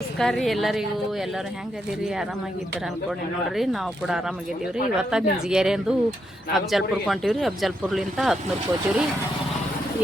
ನಮಸ್ಕಾರ ರೀ ಎಲ್ಲರಿಗೂ. ಎಲ್ಲರೂ ಹೆಂಗದಿರಿ ಆರಾಮಾಗಿದ್ದೀರ ಅನ್ಕೊಂಡಿ ನೋಡ್ರಿ. ನಾವು ಕೂಡ ಆರಾಮಾಗಿದ್ದೀವಿ ರೀ. ಇವತ್ತ ಬಿಂಜಿಗೇರಿ ಅಂದು ಅಫ್ಜಲ್ಪುರ್ಗೆ ಹೊಂಟೀವಿ ರೀ ಅಫ್ಜಲ್ಪುರ್ಲಿಂತ ಹತ್ನೂರ್ಗೆ ಹೋಗ್ತೀವಿ ರೀ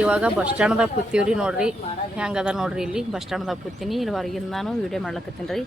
ಇವಾಗ ಬಸ್ ಸ್ಟ್ಯಾಂಡ್ದಾಗ ಕೂತೀವಿ ರೀ ನೋಡ್ರಿ ಹೆಂಗದ ನೋಡ್ರಿ ಇಲ್ಲಿ. ಬಸ್ ಸ್ಟ್ಯಾಂಡ್ದಾಗ ಕೂತೀನಿ. ಇಲ್ಲಿ ಹೊರಗಿಂದ ನಾನು ವಿಡಿಯೋ ಮಾಡ್ಲಕತ್ತೀನಿ ರೀ.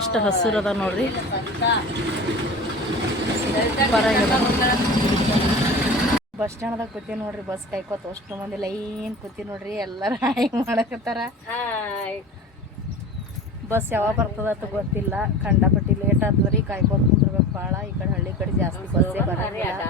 ಎಷ್ಟು ಹಸಿರು ಅದ ನೋಡ್ರಿ. ಬಸ್ ಸ್ಟ್ಯಾಂಡ್ದಾಗ ಕೂತಿ ನೋಡ್ರಿ ಬಸ್ ಕಾಯ್ಕೋತ ಅಷ್ಟು ಮಂದಿ ಲೈನ್ ಕೂತಿ ನೋಡ್ರಿ ಎಲ್ಲರೂ ಹಾಯ್ ಮಾಡಕತ್ತಾರ. ಬಸ್ ಯಾವಾಗ ಬರ್ತದ ಅಂತ ಗೊತ್ತಿಲ್ಲ ಕಂಡಪಟ್ಟಿ ಲೇಟ್ ಆದ್ರಿ ಕಾಯ್ಕೋತ ಕುಂತಿರ್ಬೇಕು ಭಾಳ ಈ ಕಡೆ ಹಳ್ಳಿ ಕಡೆ ಜಾಸ್ತಿ ಬಸ್ಸೇ ಬರಂಗಿಲ್ಲ.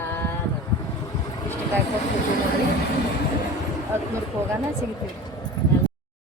ಇಷ್ಟು ಕಾಯ್ಕೋತ ಕೂತಿ ನೋಡ್ರಿ ಹತ್ಮೂರ್ಗೆ ಹೋಗೋಣ ಸಿಗ್ತೀವಿ.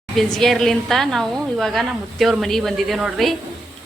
ಬಿಜ್ಗೇರ್ಲಿಂತ ನಾವು ಇವಾಗ ನಮ್ಮ ಮುತ್ತಿಯವ್ರ ಮನೆಗೆ ಬಂದಿದ್ದೇವೆ ನೋಡ್ರಿ.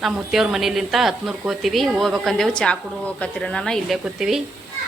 ನಮ್ಮ ಮುತ್ತಿಯವ್ರ ಮನೇಲಿಂತ ಹತ್ನೂರ್ಗೆ ಹೋಗ್ತೀವಿ. ಹೋಗ್ಬೇಕಂದೇವು ಚಾ ಕುಡು ಹೋಗತ್ತಿರ ನಾನು ಇಲ್ಲೇ ಕೂತೀವಿ.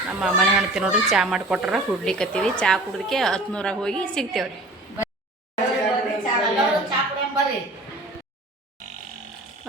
ನಮ್ಮ ಮನೆ ಹೆಣ್ತಿ ನೋಡ್ರಿ, ಚಾ ಮಾಡಿ ಮಾಡಿಕೊಟ್ರ ಕುಡ್ಲಿಕ್ಕತ್ತೀವಿ ಚಾ ಕುಡ್ದಕ್ಕೆ ಹತ್ನೂರಾಗ ಹೋಗಿ ಸಿಗ್ತೇವ್ರಿ.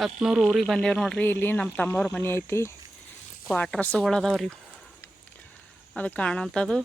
ಹತ್ನೂರು ಊರಿಗೆ ಬಂದೇವು ನೋಡ್ರಿ, ಇಲ್ಲಿ ನಮ್ಮ ತಮ್ಮವ್ರ ಮನೆ ಐತಿ. ಕ್ವಾರ್ಟರ್ಸ್ಗಳು ಅದಾವ್ರಿ ಅದು ಕಾಣಂಥದ್ದು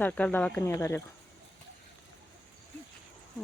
ಸರ್ಕಾರ ದವಾಖಾನೆ ಅದ ರೀ ಅದು.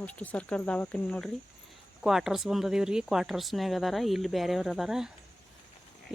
ಅಷ್ಟು ಸರ್ಕಾರ ದವಾಖಾನೆ ನೋಡ್ರಿ. ಕ್ವಾರ್ಟರ್ಸ್ ಬಂದದೀವಿ ರೀ ಕ್ವಾರ್ಟರ್ಸ್ನಾಗ ಅದಾರ, ಇಲ್ಲಿ ಬೇರೆಯವ್ರು ಅದಾರ.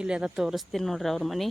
ಇಲ್ಲಿ ಅದ ತೋರಿಸ್ತೀನಿ ನೋಡ್ರಿ ಅವ್ರ ಮನೆ.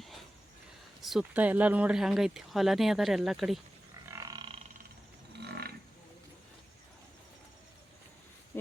ಸುತ್ತ ಎಲ್ಲ ನೋಡ್ರಿ ಹಂಗೈತಿ. ಹೊಲನೇ ಅದಾರ ಎಲ್ಲ ಕಡೆ.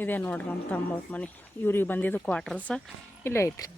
ಇದೇ ನೋಡ್ರಿ ನಮ್ಮ ತಮ್ಮ ಮನೆ. ಇವ್ರಿಗೆ ಬಂದಿದ್ದು ಕ್ವಾರ್ಟರ್ಸ ಇಲ್ಲೇ ಐತ್ರಿ.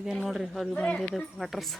ಇದೇ ನೋಡ್ರಿ ಅವ್ರಿಗೆ ಬಂದಿದ್ದು ಕ್ವಾರ್ಟರ್ಸ್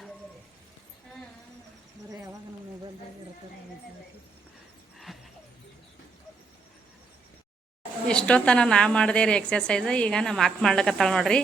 ಇಷ್ಟೊತ್ತನ ನಾ ಮಾಡಿದೆ ರೀ ಎಕ್ಸಸೈಸ್ ಈಗ ನಮ್ಮ ಅಕ್ಕ ಮಾಡ್ಲಕತ್ತಾಳ ನೋಡ್ರಿ.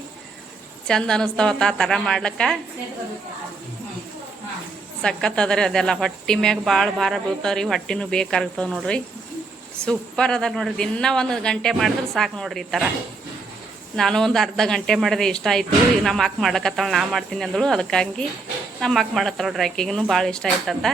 ಚಂದ ಅನಿಸ್ತಾವತ್ತ ಆ ಥರ ಮಾಡ್ಲಕ್ಕ. ಸಖತ್ ಅದ ಅದೆಲ್ಲ ಹೊಟ್ಟಿ ಮ್ಯಾಗ ಭಾಳ ಭಾರ ಬೀಳ್ತಾವ ರೀ ಹೊಟ್ಟೆನೂ ಬೇಕಾಗ್ತದೆ ನೋಡ್ರಿ. ಸೂಪರ್ ಅದ ನೋಡ್ರಿ, ದಿನ ಒಂದು ಗಂಟೆ ಮಾಡಿದ್ರೆ ಸಾಕು ನೋಡ್ರಿ ಈ ಥರ ನಾನು ಒಂದು ಅರ್ಧ ಗಂಟೆ ಮಾಡಿದೆ, ಇಷ್ಟ ಆಯಿತು. ಈಗ ನಮ್ಮ ಅಕ್ಕ ಮಾಡಕತ್ತಾಳೆ, ನಾ ಮಾಡ್ತೀನಿ ಅಂದಳು, ಅದಕ್ಕಾಗಿ ನಮ್ಮ ಅಕ್ಕ ಮಾಡತ್ತಾಳ ನೋಡ್ರಿ ಆಕೆಗೂ ಭಾಳ ಇಷ್ಟ ಆಯ್ತಂತ.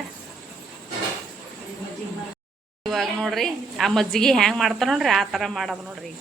ಇವಾಗ ನೋಡ್ರಿ, ಆ ಮಜ್ಜಿಗೆ ಹ್ಯಾಂಗೆ ಮಾಡ್ತಾರೆ ನೋಡ್ರಿ, ಆ ಥರ ಮಾಡೋದು ನೋಡ್ರಿ.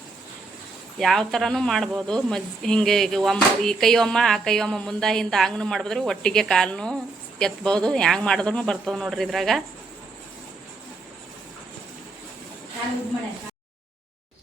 ಯಾವ ಥರನೂ ಮಾಡ್ಬೋದು. ಮಜ್ ಹಿಂಗೆ ಈಗ ಒಮ್ಮ, ಈ ಕೈ ಆ ಕೈ ಒಮ್ಮ ಮುಂದೆ ಹಿಂದೆ ಹಂಗೂ ಮಾಡ್ಬೋದ್ರಿ, ಒಟ್ಟಿಗೆ ಕಾಲನ್ನು ಎತ್ಬೋದು ಹ್ಯಾಂಗೆ ಮಾಡಿದ್ರು ಬರ್ತದೆ ನೋಡ್ರಿ ಇದ್ರಾಗ.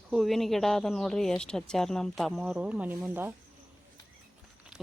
ಹೂವಿನ ಗಿಡ ಅದ ನೋಡ್ರಿ, ಎಷ್ಟು ಹಚ್ಚಾರ ನಮ್ಮ ತಮ್ಮವರು ಮನೆ ಮುಂದೆ.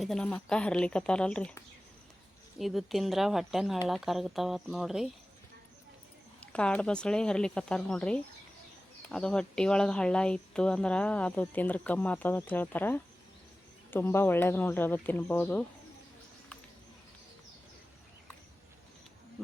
ಇದು ನಮ್ಮ ಅಕ್ಕ ಹರ್ಲಿಕತ್ತಾರಲ್ರಿ. ಇದು ತಿಂದ್ರೆ ಹೊಟ್ಟೆ ಹಳ್ಳ ಕರಗ್ತಾವತ್ ನೋಡ್ರಿ. ಕಾಡು ಬಸಳೆ ಹರ್ಲಿಕತ್ತಾರ ನೋಡ್ರಿ. ಅದು ಹೊಟ್ಟೆ ಒಳಗೆ ಹಳ್ಳ ಇತ್ತು ಅಂದ್ರೆ ಅದು ತಿಂದ್ರೆ ಕಮ್ಮಿ ಆತದ ಅಂತ ಹೇಳ್ತಾರೆ. ತುಂಬ ಒಳ್ಳೇದು ನೋಡ್ರಿ ಅದು ತಿನ್ಬೋದು.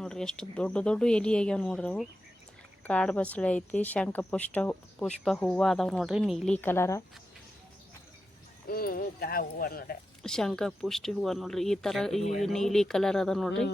ನೋಡ್ರಿ ಎಷ್ಟು ದೊಡ್ಡ ದೊಡ್ಡ ಎಲೆ ಆಗ್ಯಾವ ನೋಡ್ರಿ ಅವು. ಕಾಡು ಬಸಳೆ ಐತಿ ಶಂಖ ಪುಷ್ಟ ಪುಷ್ಪ ಹೂವು ಅದಾವ ನೋಡ್ರಿ ನೀಲಿ ಕಲರ. ಶಂಖ ಪುಷ್ಟಿ ಹೂವು ನೋಡ್ರಿ ಈ ಥರ ಈ ನೀಲಿ ಕಲರ್ ಅದ ನೋಡ್ರಿ.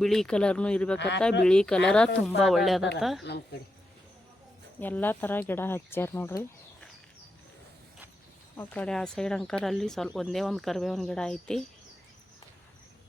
ಬಿಳಿ ಕಲರ್ನು ಇರ್ಬೇಕತ್ತ ಬಿಳಿ ಕಲರ ತುಂಬ ಒಳ್ಳೇದತ್ತ. ಎಲ್ಲ ಥರ ಗಿಡ ಹಚ್ಚಾರ ನೋಡ್ರಿ. ಆ ಕಡೆ ಆ ಸೈಡ್ ಅಂಕರ್ ಅಲ್ಲಿ ಸ್ವಲ್ಪ ಒಂದೇ ಒಂದು ಕರಿಬೇವಿನ ಗಿಡ ಐತಿ.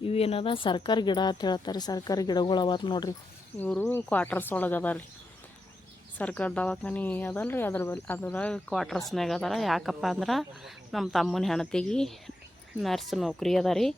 ಇವು ಏನದ? ಸರ್ಕಾರಿ ಗಿಡ ಅಂತ ಹೇಳ್ತಾರೆ. ಸರ್ಕಾರಿ ಗಿಡಗಳು ಅವ ನೋಡ್ರಿ. ಇವರು ಕ್ವಾರ್ಟರ್ಸ್ ಒಳಗೆ ಅದ ರೀ. ಸರ್ಕಾರ ದವಾಖಾನೆ ರೀ. ಅದ್ರ ಬಲ್ ಅದ್ರಾಗ ಕ್ವಾರ್ಟರ್ಸ್ನಾಗ ಅದಾರ. ಯಾಕಪ್ಪ ಅಂದ್ರೆ ನಮ್ಮ ತಮ್ಮನ ಹೆಣತಿಗೆ ನರ್ಸ್ ನೌಕರಿ ಅದ ರೀ.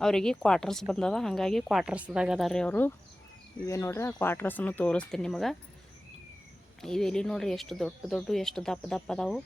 ಅವರಿಗೆ ಕ್ವಾರ್ಟರ್ಸ್ ಬಂದದ. ಹಾಗಾಗಿ ಕ್ವಾರ್ಟರ್ಸ್ದಾಗ ಅದಾರ ರೀ ಅವರು. ಇವೇ ನೋಡ್ರಿ, ಆ ಕ್ವಾರ್ಟರ್ಸನ್ನು ತೋರಿಸ್ತೀನಿ ನಿಮಗೆ. ಇವೆಲ್ಲಿ ನೋಡ್ರಿ, ಎಷ್ಟು ದೊಡ್ಡ ದೊಡ್ಡ, ಎಷ್ಟು ದಪ್ಪ ದಪ್ಪ ಅದಾವು.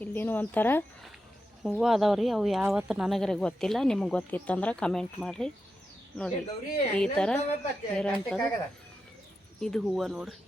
ಇಲ್ಲಿನೂ ಒಂಥರ ಹೂವು ಅದಾವೆ ರೀ, ಅವು ಯಾವತ್ತು ನನಗರೆ ಗೊತ್ತಿಲ್ಲ. ನಿಮಗೆ ಗೊತ್ತಿತ್ತಂದ್ರೆ ಕಮೆಂಟ್ ಮಾಡಿರಿ. ನೋಡಿ, ಈ ಥರ ಇರೋಂಥದ್ದು ಇದು ಹೂವು ನೋಡಿರಿ.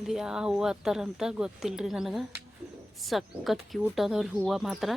ಇದು ಯಾವ ಹೂವು ಹತ್ತಾರಂತ ಗೊತ್ತಿಲ್ಲರಿ ನನಗೆ. ಸಖತ್ ಕ್ಯೂಟ್ ಅದಾವ್ರಿ ಹೂವು ಮಾತ್ರ.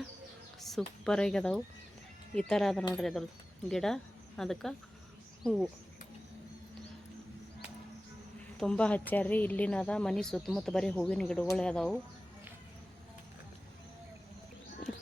ಸೂಪರಾಗಿ ಅದಾವೆ. ಈ ಥರ ಅದ ನೋಡ್ರಿ ಅದ್ರ ಗಿಡ, ಅದಕ್ಕೆ ಹೂವು. ತುಂಬ ಹಚ್ಚಾರ್ರಿ ಇಲ್ಲಿನದ ಮನೆ ಸುತ್ತಮುತ್ತ ಬರೀ ಹೂವಿನ ಗಿಡಗಳೇ ಅದಾವು.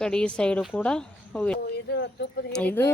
ಕಡೆ ಈ ಸೈಡು ಕೂಡ ಹೂವಿ ಇದು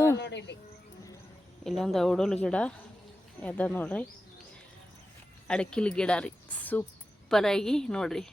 ಇಲ್ಲೊಂದು ಔಡಲ್ ಗಿಡ ಎದ ನೋಡ್ರಿ. ಅಡಕಿಲ್ ಗಿಡ ರೀ ಸೂಪರಾಗಿ ನೋಡ್ರಿ.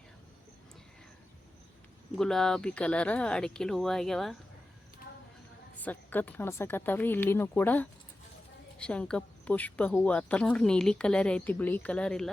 ಗುಲಾಬಿ ಕಲರ ಅಡಕಿಲ್ ಹೂವು ಆಗ್ಯಾವ. ಸಖತ್ ಕಾಣಿಸಕತ್ತಾವ್ರಿ ಇಲ್ಲಿನೂ ಕೂಡ ಶಂಕ ಪುಷ್ಪ ಹೂವು ಆತ ನೋಡ್ರಿ ನೀಲಿ ಕಲರ್ ಐತಿ ಬಿಳಿ ಕಲರ್ ಇಲ್ಲ.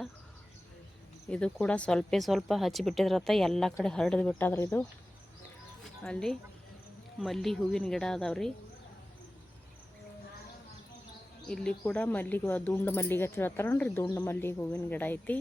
ಇದು ಕೂಡ ಸ್ವಲ್ಪ ಸ್ವಲ್ಪ ಹಚ್ಚಿಬಿಟ್ಟಿದ್ರತ್ತ ಎಲ್ಲ ಕಡೆ ಹರಡ್ದು ಬಿಟ್ಟದ್ರಿ ಇದು. ಅಲ್ಲಿ ಮಲ್ಲಿ ಹೂವಿನ ಗಿಡ ಅದಾವ್ರಿ. ಇಲ್ಲಿ ಕೂಡ ಮಲ್ಲಿಗೆ ದುಂಡು ಮಲ್ಲಿಗೆ ಹಚ್ಚಿ ಹೇಳ್ತಾರೆ ನೋಡ್ರಿ, ದುಂಡು ಮಲ್ಲಿಗೆ ಹೂವಿನ ಗಿಡ ಐತಿ.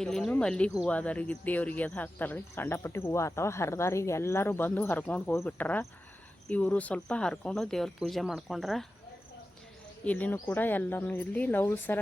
ಇಲ್ಲಿನೂ ಮಲ್ಲಿಗೆ ಹೂವು ಅದಾರಿ ದೇವ್ರಿಗೆ ಅದು ಹಾಕ್ತಾರೆ ರೀ ಕಂಡಪಟ್ಟಿ ಹೂವು ಆತಾವ ಈಗ ಎಲ್ಲರೂ ಬಂದು ಹರ್ಕೊಂಡು ಹೋಗ್ಬಿಟ್ರ. ಇವರು ಸ್ವಲ್ಪ ಹರ್ಕೊಂಡು ದೇವ್ರ ಪೂಜೆ ಮಾಡ್ಕೊಂಡ್ರ. ಇಲ್ಲಿನೂ ಕೂಡ ಎಲ್ಲನೂ ಇಲ್ಲಿ ಲವ್ ಸರ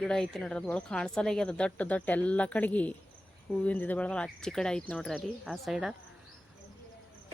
ಗಿಡ ಐತಿ ನೋಡ್ರಿ, ಅದ್ರೊಳಗೆ ಕಾಣಿಸಲಾಗಿ ಅದು ದಟ್ಟು ದಟ್ಟು ಎಲ್ಲ ಕಡೆಗೆ. ಹೂವಿಂದ ಇದು ಬೆಳೆದ್ರೆ ಆಚೆ ಕಡೆ ಐತೆ ನೋಡ್ರಿ ಅಲ್ಲಿ, ಆ ಸೈಡ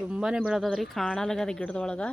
ತುಂಬಾ ಬೆಳೆದದ ರೀ ಕಾಣಲಾಗದ ಗಿಡದೊಳಗೆ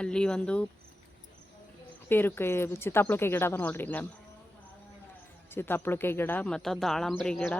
ಅಲ್ಲಿ ಒಂದು ಪೇರುಕೈ ಸೀತಾಫಲಕಾಯಿ ಗಿಡ ಅದ ನೋಡ್ರಿ ನಮ್ಮ ಸೀತಾಫಲಕಾಯಿ ಗಿಡ ಮತ್ತು ದಾಳಂಬ್ರಿ ಗಿಡ.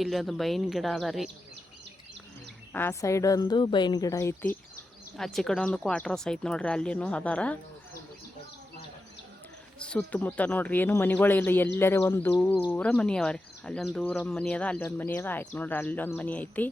ಇಲ್ಲಿ ಒಂದು ಬೈನ್ ಗಿಡ ಅದ ರೀ. ಆ ಸೈಡ್ ಒಂದು ಬೈನ್ ಗಿಡ ಐತಿ. ಆಚೆ ಕಡೆ ಒಂದು ಕ್ವಾಟ್ರಸ್ ಐತಿ ನೋಡ್ರಿ ಅಲ್ಲಿನೂ ಅದಾರ. ಸುತ್ತಮುತ್ತ ನೋಡ್ರಿ, ಏನು ಮನೆಗಳೇ ಇಲ್ಲ, ಎಲ್ಲರೇ ಒಂದು ದೂರ ಮನೆ ಅವ ರೀ. ಅಲ್ಲೊಂದು ದೂರ ಒಂದು ಮನೆ ಅದ, ಅಲ್ಲೊಂದು ಮನೆ ಅದ, ಆಯ್ತು ನೋಡ್ರಿ, ಅಲ್ಲೊಂದು ಮನೆ ಐತಿ.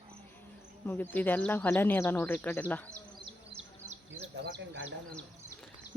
ಮುಗಿತು, ಇದೆಲ್ಲ ಹೊಲನೇ ಅದ ನೋಡ್ರಿ ಈ ಕಡೆಲ್ಲ.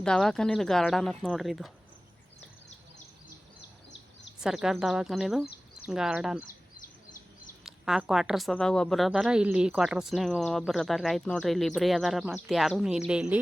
ದವಾಖಾನಿದು ಗಾರ್ಡನ್ ಅಂತ ನೋಡ್ರಿ ಇದು. ಸರ್ಕಾರ ದವಾಖಾನಿದು ಗಾರ್ಡನ್. ಆ ಕ್ವಾರ್ಟರ್ಸ್ ಅದ ಒಬ್ರು ಅದಾರ, ಇಲ್ಲಿ ಕ್ವಾರ್ಟರ್ಸ್ನಾಗ ಒಬ್ರು ಅದಾರ. ಆಯ್ತು ನೋಡ್ರಿ, ಇಲ್ಲಿ ಇಬ್ಬರೇ ಅದಾರ ಮತ್ತು ಯಾರೂ ಇಲ್ಲೇ ಇಲ್ಲಿ.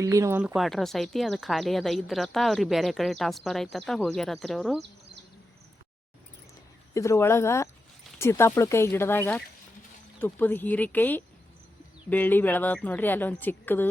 ಇಲ್ಲಿನೂ ಒಂದು ಕ್ವಾರ್ಟರ್ಸ್ ಐತಿ, ಅದು ಖಾಲಿ ಅದ, ಇದ್ರತ, ಅವ್ರಿಗೆ ಬೇರೆ ಕಡೆ ಟ್ರಾನ್ಸ್ಫರ್ ಆಯ್ತತ್ತ ಹೋಗ್ಯಾರತ್ರಿ ಅವರು. ಇದ್ರ ಒಳಗೆ ಸೀತಾಫಲಕಾಯಿ ಗಿಡದಾಗ ತುಪ್ಪದ ಹೀರಿಕಾಯಿ ಬೆಳ್ಳಿ ಬೆಳೆದತ್ ನೋಡ್ರಿ, ಅಲ್ಲಿ ಒಂದು ಚಿಕ್ಕದು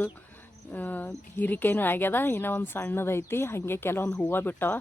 ಹೀರಿಕಾಯಿನೂ ಆಗ್ಯದ, ಇನ್ನೂ ಒಂದು ಸಣ್ಣದೈತಿ ಹಾಗೆ ಕೆಲವೊಂದು ಹೂವು ಬಿಟ್ಟವ.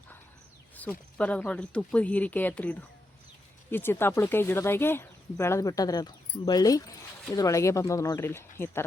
ಸೂಪರ್ ಅದ ನೋಡ್ರಿ, ತುಪ್ಪದ ಹೀರಿಕಾಯಿ ಐತ್ರಿ ಇದು. ಈ ಚಿತ್ತಾಪುಳಿಕಾಯಿ ಗಿಡದಾಗೆ ಬೆಳೆದು ಬಿಟ್ಟದ್ರಿ ಅದು. ಬಳ್ಳಿ ಇದ್ರೊಳಗೆ ಬಂದದ ನೋಡ್ರಿ ಇಲ್ಲಿ ಈ ಥರ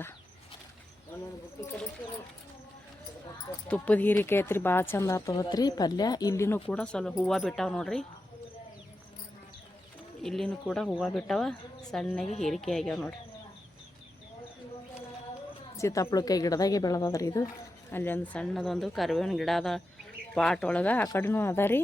ತುಪ್ಪದ ಹೀರಿಕಾಯಿ ಐತ್ರಿ ಭಾಳ ಚಂದ ಆಗ್ತದತ್ರಿ ಪಲ್ಯ. ಇಲ್ಲಿನೂ ಕೂಡ ಸ್ವಲ್ಪ ಹೂವು ಬಿಟ್ಟಾವ ನೋಡ್ರಿ. ಇಲ್ಲಿನೂ ಕೂಡ ಹೂವು ಬಿಟ್ಟಾವ, ಸಣ್ಣಗೆ ಹೀರಿಕೆ ಆಗ್ಯಾವ ನೋಡ್ರಿ. ಸೀತಾಫಲಕಾಯಿ ಗಿಡದಾಗೆ ಬೆಳೆದದ್ರಿ ಇದು. ಅಲ್ಲಿ ಒಂದು ಸಣ್ಣದೊಂದು ಕರಿಬೇವಿನ ಗಿಡ ಅದ. ಪಾಟ್ ಒಳಗೆ ಆ ಕಡೆನೂ ಅದ ರೀ,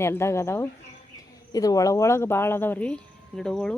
ನೆಲದಾಗ ಅದಾವು. ಇದು ಒಳ ಒಳಗೆ ಭಾಳ ಅದಾವೆ ರೀ ಗಿಡಗಳು.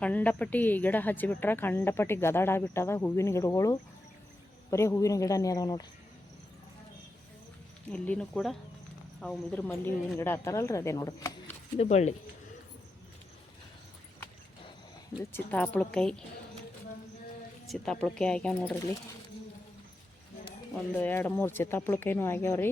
ಕಂಡಪಟ್ಟಿ ಗಿಡ ಹಚ್ಚಿಬಿಟ್ರೆ ಕಂಡಪಟ್ಟಿ ಬಿಟ್ಟದ ಹೂವಿನ ಗಿಡಗಳು. ಬರೀ ಹೂವಿನ ಗಿಡನೇ ಅದಾವೆ ನೋಡ್ರಿ. ಇಲ್ಲಿನೂ ಕೂಡ ಅವು ಇದ್ರ ಮಲ್ಲಿ ಹೂವಿನ ಗಿಡ ಹತ್ತಾರಲ್ರಿ ಅದೇ ನೋಡ್ರಿ. ಇದು ಬಳ್ಳಿ. ಇದು ಚಿತ್ತಾಪಳಕಾಯಿ ಚಿತ್ತಾಪಳಕಾಯಿ ಆಗ್ಯಾವ ನೋಡ್ರಿ ಇಲ್ಲಿ. ಒಂದು ಎರಡು ಮೂರು ಚಿತ್ತಾಪಳಕಾಯಿನೂ ಆಗ್ಯಾವ ರೀ.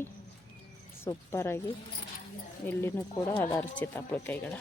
ಸೂಪರಾಗಿ ಇಲ್ಲಿನೂ ಕೂಡ ಅದಾವ ಚಿತ್ತಾಪಳಕಾಯಿಗಳ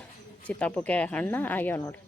ಚಿತ್ತಾಪಳಕಾಯಿ ಹಣ್ಣು ಆಗ್ಯಾವ ನೋಡ್ರಿ.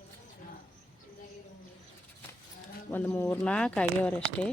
ಒಂದು ಮೂರು ನಾಲ್ಕು ಆಗ್ಯಾವ್ರಿ ಅಷ್ಟೇ.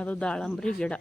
ಅದು ದಾಳಂಬ್ರಿ ಗಿಡ.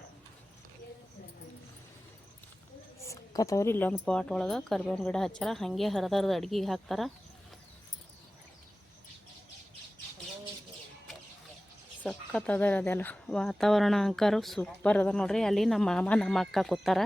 ಸಕ್ಕತ್ತವ್ರಿ ಇಲ್ಲೊಂದು ಪಾಟ್ ಒಳಗೆ ಕರ್ಬೇವಿನ ಗಿಡ ಹಚ್ಚಾರ, ಹಾಗೆ ಹರಿದರ್ದು ಅಡ್ಗೆಗೆ ಹಾಕ್ತಾರ. ಸಖತ್ ಅದ ಅದೆಲ್ಲ. ವಾತಾವರಣ ಅಂಕಾರ ಸೂಪರ್ ಅದ ನೋಡ್ರಿ. ಅಲ್ಲಿ ನಮ್ಮ ಮಾಮ, ನಮ್ಮ ಅಕ್ಕ ಕೂತಾರ.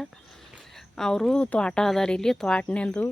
ಅವರು ತೋಟ ಅದಾರ ಇಲ್ಲಿ. ತೋಟನೆಂದು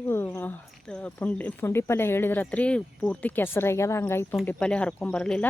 ಪುಂಡಿ ಪುಂಡಿ ಪಲ್ಯ ಹೇಳಿದ್ರತ್ರಿ. ಪೂರ್ತಿ ಕೆಸರಾಗ್ಯದ. ಹಂಗಾಗಿ ಪುಂಡಿ ಪಲ್ಯ ಹರ್ಕೊಂಬರಲಿಲ್ಲ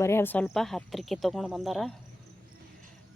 ಬರೀ ಅದು ಸ್ವಲ್ಪ ಹತ್ತರಿಕೆ ತೊಗೊಂಡು ಬಂದಾರ.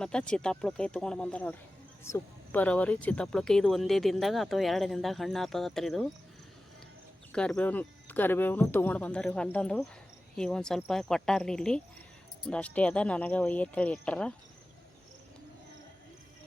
ಮತ್ತು ಚಿತ್ತಾಪ್ಳಕಾಯಿ ತೊಗೊಂಡು ಬಂದಾರ ನೋಡ್ರಿ. ಸೂಪರ್ ಅವರಿ ಚಿತ್ತಾಪ್ಳಕಾಯಿ ಇದು ಒಂದೇ ದಿನದಾಗ ಅಥವಾ ಎರಡು ದಿನದಾಗ ಹಣ್ಣು ಆತದತ್ರಿ ಇದು. ಕರಿಬೇವ್ನ, ಕರಿಬೇವನು ತೊಗೊಂಡು ಬಂದಾರ ಹೊಲ್ದಂದು. ಈಗ ಒಂದು ಸ್ವಲ್ಪ ಕೊಟ್ಟಾರ್ರಿ ಇಲ್ಲಿ. ಒಂದು ಅಷ್ಟೇ ಅದ ನನಗೆ ಒಯ್ಯತ್ತೇಳಿ ಇಟ್ಟಾರ.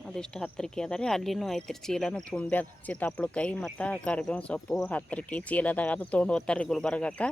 ಅದಿಷ್ಟು ಹತ್ತರಿಕೆ ಅದ ರೀ. ಅಲ್ಲಿನೂ ಐತ್ರಿ ಚೀಲನೂ ತುಂಬ್ಯದ ಕೈ ಮತ್ತು ಕರಿಬೇವಿನ ಸೊಪ್ಪು ಹತ್ತರಿಕೆ ಚೀಲದಾಗ ಅದು ತೊಗೊಂಡು ಹೋಗ್ತಾರೆ ರೀ ಗುಲ್ಬರ್ಗಕ್ಕೆ.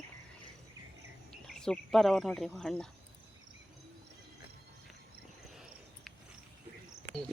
ಸೂಪರ್ ಅವ ನೋಡ್ರಿ ಹಣ್ಣು.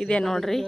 ಇದೇ ನೋಡ್ರಿ.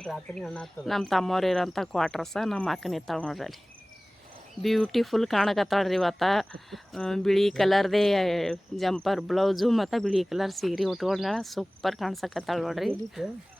ನಮ್ಮ ತಮ್ಮವ್ರು ಇರೋಂಥ ಕ್ವಾಟ್ರಸ ನಮ್ಮ ಅಕ್ಕನ ಇತ್ತಾಳೆ ನೋಡ್ರಿ ಅಲ್ಲಿ. ಬ್ಯೂಟಿಫುಲ್ ಕಾಣಕತ್ತಾಳ್ರಿ ಇವತ್ತ. ಬಿಳಿ ಕಲರ್ದೇ ಜಂಪರ್, ಬ್ಲೌಸು ಮತ್ತು ಬಿಳಿ ಕಲರ್ ಸೀರೆ ಉಟ್ಕೊಂಡಾಳ. ಸೂಪರ್ ಕಾಣ್ಸಕತ್ತಾಳೆ ನೋಡ್ರಿ.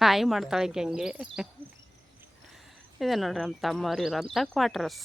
ಹಾಯ್ ಮಾಡ್ತಾಳೆ ಹಂಗೆ. ಇದೆ ನೋಡ್ರಿ ನಮ್ಮ ತಮ್ಮವ್ರು ಇರೋಂಥ ಕ್ವಾರ್ಟರ್ಸ್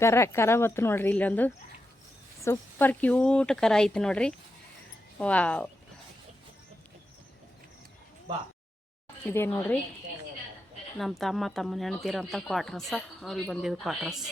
ಕರ ಕರ ಬತ್ತು ನೋಡ್ರಿ ಇಲ್ಲೊಂದು. ಸೂಪರ್ ಕ್ಯೂಟ್ ಕರ ಐತಿ ನೋಡ್ರಿ. ವಾವ್. ಇದೇ ನೋಡ್ರಿ. ನಮ್ಮ ತಮ್ಮ ತಮ್ಮನ ಹೆಣ್ತಿರೋಂಥ ಕ್ವಾಟ್ರಸ್ಸ ಅವ್ರಿಗೆ ಬಂದಿದ್ದು ಕ್ವಾಟ್ರಸ್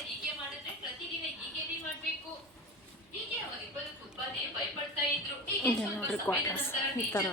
ಇದೆ ನೋಡ್ರಿ ಕ್ವಾರ್ಟರ್ಸ್ ಈ ಥರ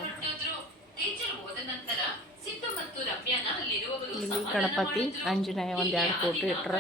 ಇಲ್ಲಿ ಗಣಪತಿ ಆಂಜನೇಯ ಒಂದು ಎರಡು ಫೋಟೋ ಇಟ್ರ.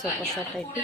ಸ್ವಲ್ಪ ಸೆಟ್ ಐತಿ.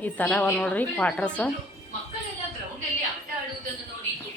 ಈ ಥರ ನೋಡ್ರಿ ಕ್ವಾರ್ಟರ್ಸ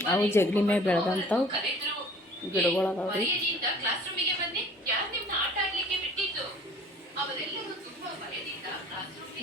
ಅವು ಜಗಲಿ ಮೇಲೆ ಬೆಳೆದಂಥವು ಗಿಡಗಳದಾವ ರೀ.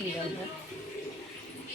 ಇದೊಂದು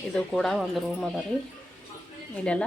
ಇದು ಕೂಡ ಒಂದು ರೂಮ್ ಅದ ರೀ. ಇಲ್ಲೆಲ್ಲ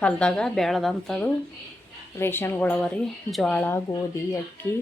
ಹೊಲದಾಗ ಬೆಳೆದಂಥದ್ದು ರೇಷನ್ಗಳವ ರೀ. ಜೋಳ ಗೋಧಿ ಅಕ್ಕಿ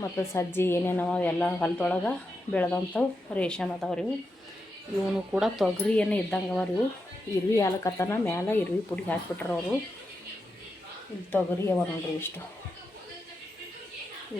ಮತ್ತು ಸಜ್ಜಿ ಏನೇನವ ಎಲ್ಲ ಹೊಲದೊಳಗೆ ಬೆಳೆದಂಥವು ರೇಷನ್ ಅದಾವ ರೀ. ಇವನು ಕೂಡ ತೊಗರಿ ಏನು ಇದ್ದಂಗೆ ಇವು ಇರ್ವಿ ಹಾಲಕತ್ತನ ಮ್ಯಾಲೆ ಇರ್ವಿ ಪುಡಿ ಹಾಕ್ಬಿಟ್ರೆ ಅವರು. ತೊಗರಿ ಅವ ನೋಡ್ರಿ ಇಷ್ಟು.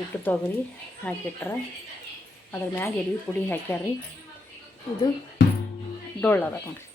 ಇಟ್ಟು ತೊಗರಿ ಹಾಕಿಟ್ರ. ಅದ್ರ ಮ್ಯಾಗ ಇರ್ವಿ ಪುಡಿ ಹಾಕ್ಯಾರಿ ಇದು ಡೊಳ್ಳು ಅದ ನೋಡ್ರಿ.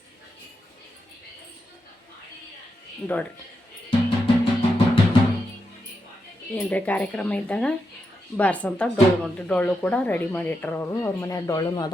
ಡೊಳ್ರಿ ಏನರೇ ಕಾರ್ಯಕ್ರಮ ಇದ್ದಾಗ ಬಾರ್ಸಂತ ಡೊಳ್ಳು ನೋಡ್ರಿ. ಡೊಳ್ಳು ಕೂಡ ರೆಡಿ ಮಾಡಿ ಇಟ್ಟರು ಅವರು. ಅವ್ರ ಮನ್ಯಾಗ ಡೊಳ್ಳು ಅದ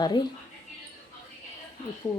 ಉಪ್ಪು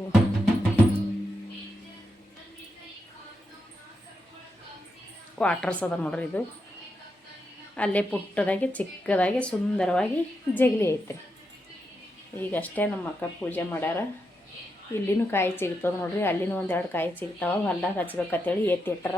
ಕ್ವಾರ್ಟರ್ಸ್ ಅದ ನೋಡ್ರಿ ಇದು. ಅಲ್ಲೇ ಪುಟ್ಟದಾಗಿ, ಚಿಕ್ಕದಾಗಿ, ಸುಂದರವಾಗಿ ಜಗಲಿ ಐತ್ರಿ. ಈಗಷ್ಟೇ ನಮ್ಮ ಅಕ್ಕ ಪೂಜೆ ಮಾಡ್ಯಾರ. ಇಲ್ಲಿನೂ ಕಾಯಿ ಸಿಗ್ತದೆ ನೋಡ್ರಿ, ಅಲ್ಲಿನೂ ಒಂದೆರಡು ಕಾಯಿ ಸಿಗ್ತಾವ ಹೊಲ್ದಾಗ ಹಚ್ಬೇಕಂತೇಳಿ ಎತ್ತಿಟ್ಟಾರ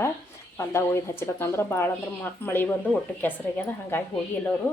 ಹೊಲ್ದಾಗ ಒಯ್ದು ಹಚ್ಬೇಕಂದ್ರೆ ಭಾಳ ಅಂದ್ರೆ ಮಳೆ ಬಂದು ಒಟ್ಟು ಕೆಸರಾಗ್ಯದ. ಹಾಗಾಗಿ ಹೋಗಿ ಅವರು.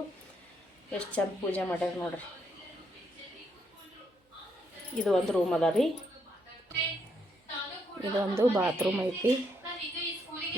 ಎಷ್ಟು ಚಂದ ಪೂಜೆ ಮಾಡ್ಯಾರ ನೋಡ್ರಿ. ಇದು ಒಂದು ರೂಮ್ ಅದ ರೀ. ಇದೊಂದು ಬಾತ್ರೂಮ್ ಐತಿ.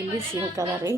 ಇಲ್ಲಿ ಸಿಂಕ್ ಅದ ರೀ.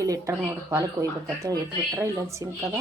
ಇಲ್ಲಿ ಇಟ್ಟರೆ ನೋಡ್ರಿ ಪಾಲಕ್ ಒಯ್ಬೇಕಂತೇಳಿ ಇಟ್ಬಿಟ್ರೆ ಇಲ್ಲೊಂದು ಸಿಂಕ್ ಅದ.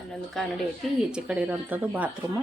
ಅಲ್ಲೊಂದು ಕನ್ನಡಿ ಐತಿ. ಈಚೆ ಕಡೆ ಇರೋಂಥದ್ದು ಬಾತ್ರೂಮ್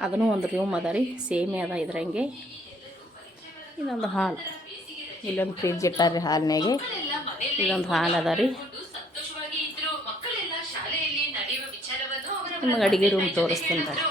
ಅದನ್ನು ಒಂದು ರೂಮ್ ಅದ ರೀ. ಸೇಮೆ ಅದ ಇದ್ರಂಗೆ. ಇನ್ನೊಂದು ಹಾಲ್ ಇಲ್ಲೊಂದು ಫ್ರಿಜ್ ಇಟ್ಟಾರ ರೀ ಹಾಲ್ನಾಗೆ ಇಲ್ಲೊಂದು ಹಾಲ್ ಅದ ರೀ. ನಿಮಗೆ ಅಡುಗೆ ರೂಮ್ ತೋರಿಸ್ತೀನಿ ಬರ್ರಿ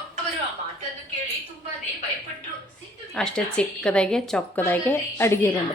ಅಷ್ಟೇ ಚಿಕ್ಕದಾಗೆ, ಚೊಕ್ಕದಾಗೆ ಅಡುಗೆ ರೂಮ್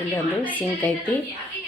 ಇಲ್ಲೊಂದು ಸಿಂಕ್ ಐತಿ.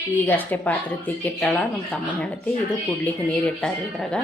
ಈಗ ಅಷ್ಟೇ ಪಾತ್ರೆ ತಿಕ್ಕಿಟ್ಟಳ ನಮ್ಮ ತಮ್ಮನ ಹೆಂಡತಿ. ಇದು ಕುಡ್ಲಿಕ್ಕೆ ನೀರು ಇಟ್ಟಾರ ಇದ್ರಾಗ.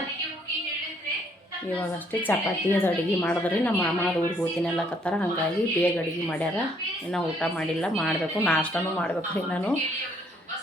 ಇವಾಗ ಅಷ್ಟೇ ಚಪಾತಿ ಅದು ಅಡುಗೆ ಮಾಡಿದ್ರಿ ನಮ್ಮ ಮಾಮ ಅದು ಊರಿಗೆ ಹೋತಿನೆಲ್ಲ ಕತ್ತಾರ ಹಾಗಾಗಿ ಬೇಗ ಅಡುಗೆ ಮಾಡ್ಯಾರ. ಇನ್ನೂ ಊಟ ಮಾಡಿಲ್ಲ, ಮಾಡಬೇಕು. ನಾಷ್ಟನೂ ಮಾಡಬೇಕು ನಾನು.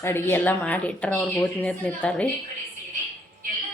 ಅಡುಗೆ ಎಲ್ಲ ಮಾಡಿ ಇಟ್ಟರೆ ಅವ್ರಿಗೆ ಹೋಗ್ತೀನಿ ಅಂತ ನಿಂತಾರ್ರಿ.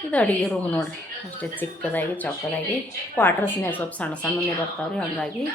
ಇದು ಅಡುಗೆ ರೂಮ್ ನೋಡಿರಿ. ಅಷ್ಟೇ ಚಿಕ್ಕದಾಗಿ, ಚೊಕ್ಕದಾಗಿ. ಕ್ವಾರ್ಟರ್ಸ್ನೇ ಸ್ವಲ್ಪ ಸಣ್ಣ ಸಣ್ಣನೇ ಬರ್ತಾವ್ರಿ. ಹಾಗಾಗಿ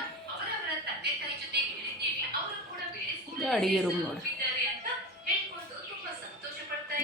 ಇದು ಅಡುಗೆ ರೂಮ್ ನೋಡಿ.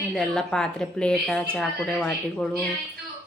ಇಲ್ಲೆಲ್ಲ ಪಾತ್ರೆ ಪ್ಲೇಟ ಚಹಾ ಕುಡಿಯೋ ವಾಟಿಗಳು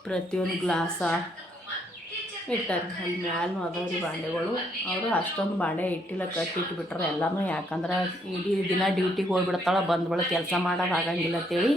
ಪ್ರತಿಯೊಂದು ಗ್ಲಾಸ ಇಟ್ಟಾರೆ. ಅಲ್ಲಿ ಮ್ಯಾಲೂ ಅದಾವ ರೀ ಬಾಂಡೆಗಳು. ಅವರು ಅಷ್ಟೊಂದು ಬಾಂಡೆ ಇಟ್ಟಿಲ್ಲ ಕಟ್ಟಿ ಇಟ್ಬಿಟ್ರೆ. ಎಲ್ಲನೂ ಯಾಕಂದ್ರೆ ಇಡೀ ದಿನ ಡ್ಯೂಟಿಗೆ ಹೋಗ್ಬಿಡ್ತಾಳೆ ಬಂದ್ಬಳ ಕೆಲಸ ಮಾಡೋದು ಆಗಂಗಿಲ್ಲ ಅಂತೇಳಿ.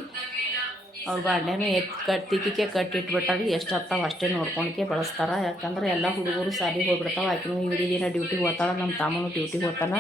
ಅವ್ರ ಬಾಂಡೆನೂ ಎತ್ ಕಟ್ಟಿಕ್ಕೆ ಕಟ್ಟಿಟ್ಬಿಟ್ಟಾರೆ ಎಷ್ಟು ಹತ್ತಾವ ಅಷ್ಟೇ ನೋಡ್ಕೊಂಡ್ಕೆ ಬಳಸ್ತಾರೆ. ಯಾಕಂದ್ರೆ ಎಲ್ಲ ಹುಡುಗರು ಸಾಲಿಗೆ ಹೋಗ್ಬಿಡ್ತಾವೆ. ಆಕಿನೂ ಇಡೀ ದಿನ ಡ್ಯೂಟಿಗೆ ಹೋಗ್ತಾಳೆ ನಮ್ಮ ತಮ್ಮನೂ ಡ್ಯೂಟಿಗೆ ಹೋಗ್ತಾನೆ.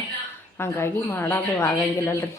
ಹಾಗಾಗಿ ಮಾಡೋದು ಆಗಂಗಿಲ್ಲಲ್ರಿ.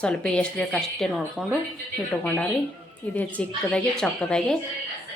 ಸ್ವಲ್ಪ ಎಷ್ಟು ಬೇಕು ಅಷ್ಟೇ ನೋಡಿಕೊಂಡು ಇಟ್ಕೊಂಡಾರಿ ಇದೇ ಚಿಕ್ಕದಾಗೆ, ಚೊಕ್ಕದಾಗೆ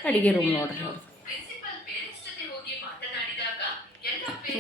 ಅಡುಗೆ ರೂಮ್ ನೋಡ್ರಿ ಅವ್ರು.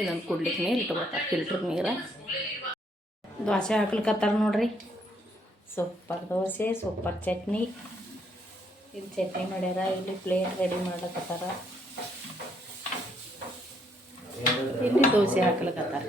ಇದೊಂದು ಕುಡ್ಲಿಕ್ಕೆ ನೀರು ಇಟ್ಕೊತಾರೆ ಫಿಲ್ಟರ್ ನೀರು. ದೋಸೆ ಹಾಕ್ಲಿಕ್ಕತ್ತಾರ ನೋಡ್ರಿ. Super dosa, super chutney. ಇಲ್ಲಿ ಚಟ್ನಿ ಮಾಡ್ಯಾರ, ಇಲ್ಲಿ ಪ್ಲೇಟ್ ರೆಡಿ ಮಾಡ್ಲಕತ್ತಾರ. ಇಲ್ಲಿ ದೋಸೆ ಹಾಕ್ಲಿಕ್ಕತ್ತಾರ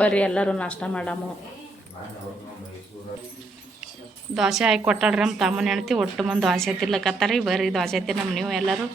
ಬರ್ರಿ, ಎಲ್ಲರೂ ನಾಷ್ಟ ಮಾಡಾಮು. ದೋಸೆ ಹಾಕಿ ಕೊಟ್ಟಾಳ್ರಿ ನಮ್ಮ ತಮ್ಮನ ಹೇಳ್ತಿ ಒಟ್ಟು ಮಂದಿ ದೋಸೆ ತಿನ್ಲಕತ್ತಾರ. ಬರ್ರಿ, ದೋಸೆ ತಿನ್ನಮ್ ನೀವು ಎಲ್ಲರೂ.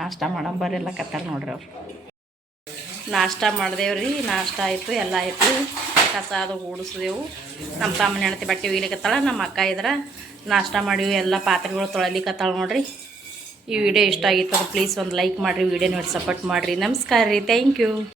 ನಾಷ್ಟ ಮಾಡಮ್ ಬರ್ರಿ ಎಲ್ಲ ಕತ್ತಾರ ನೋಡ್ರಿ ಅವ್ರು. ನಾಷ್ಟ ಮಾಡ್ದೇವ್ರಿ, ನಾಷ್ಟ ಆಯಿತು, ಎಲ್ಲ ಆಯಿತು. ಕಸ ಅದು ಓಡಿಸ್ದೆವು ನಮ್ಮ ತಮ್ಮನ ಹೆಣ್ತಿ ಬಟ್ಟೆ ಒಯ್ಲಿಕತ್ತಾಳ ನಮ್ಮ ಅಕ್ಕ ಇದ್ರ. ನಾಷ್ಟ ಮಾಡಿವಿ, ಎಲ್ಲ ಪಾತ್ರೆಗಳು ತೊಳಲಿಕತ್ತಾಳ ನೋಡ್ರಿ. ಈ ವಿಡಿಯೋ ಇಷ್ಟ ಆಗಿತ್ತು ಪ್ಲೀಸ್ ಒಂದು ಲೈಕ್ ಮಾಡಿರಿ, ವಿಡಿಯೋ ನೋಡಿ ಸಪೋರ್ಟ್ ಮಾಡಿರಿ. ನಮಸ್ಕಾರ ರೀ ಥ್ಯಾಂಕ್ ಯು